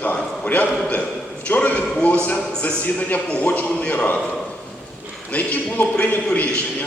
питань порядку денного. Вчора відбулося засідання погоджувальної ради, на якій було прийнято рішення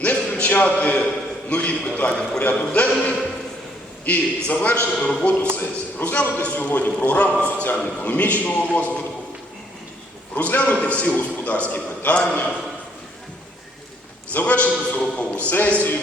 не включати нові питання в порядок денний і завершити роботу сесії. Розглянути сьогодні програму соціально-економічного розвитку, розглянути всі господарські питання, завершити 40-ту сесію,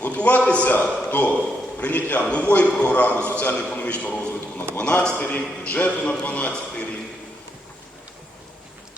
готуватися до прийняття нової програми соціально-економічного розвитку на 12 рік, бюджету на 12 рік.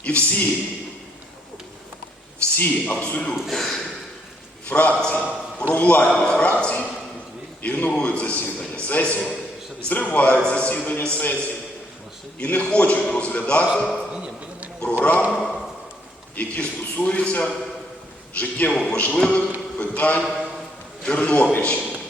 І всі, всі абсолютно фракції, провладні фракції ігнорують засідання сесії, зривають засідання сесії і не хочуть розглядати програми, які стосуються життєво важливих питань Тернопільщини.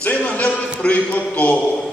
Це наглядний приклад того,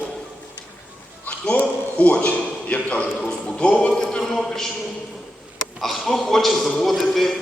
хто хоче, як кажуть, розбудовувати Тернопільщину, а хто хоче заводити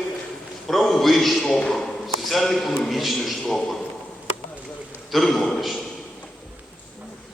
правовий штопор, соціально-економічний штопор Тернопільщину.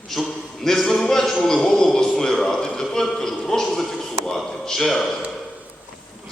Щоб не звинувачували голову обласної ради, для того я кажу, прошу зафіксувати ще раз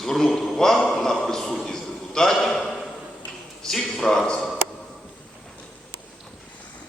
звернути увагу на присутність депутатів всіх фракцій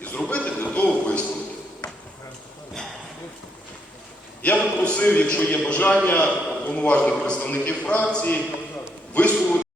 і зробити для того висновки. Я би просив, якщо є бажання, повноважних представників фракції